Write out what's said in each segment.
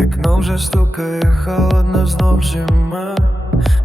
Вікно вже стукає, холодно знов зима.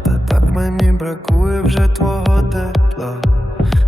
Та так мені бракує вже твого тепла.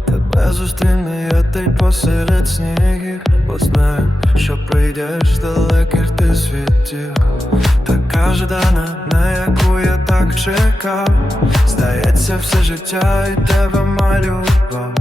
Тебе зустріне я та посеред снігів. Бо знаю, що прийдеш далеких ти світів Така ждана, на яку я так чекав. Здається, все життя і тебе малював.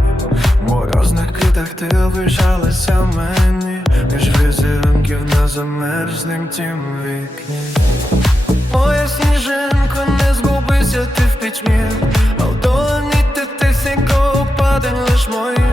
В морозних квітах ти лишалася мені. Між візерунків на замерзним тім вікні. Моя сніжинко, не згубися ти в пітьмі. А в долоні ти тихенько упадень лиш мої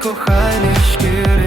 я твій коханий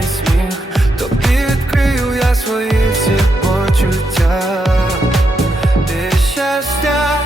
сміх. Тобі відкрию я свої всі почуття. Ти щастя,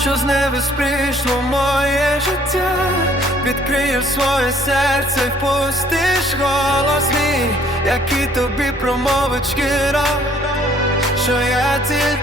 що з неби сприйшло моє життя. Відкриєш своє серце, впустиш голос мій Який тобі промовить щиро Що я тільки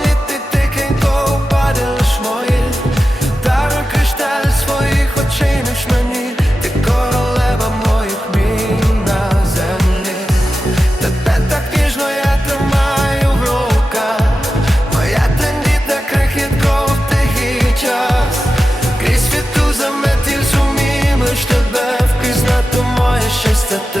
щастя ти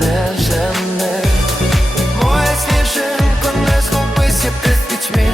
неземне Моя сніжинко, не схопися під пітьмі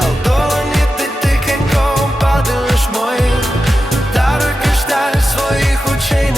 А в долоні ти тихенько впаде лиш мої кришталь своїх очей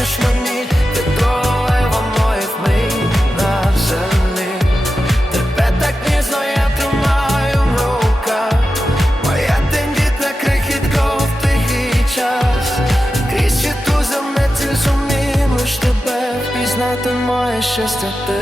моє щастя ти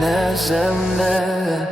неземне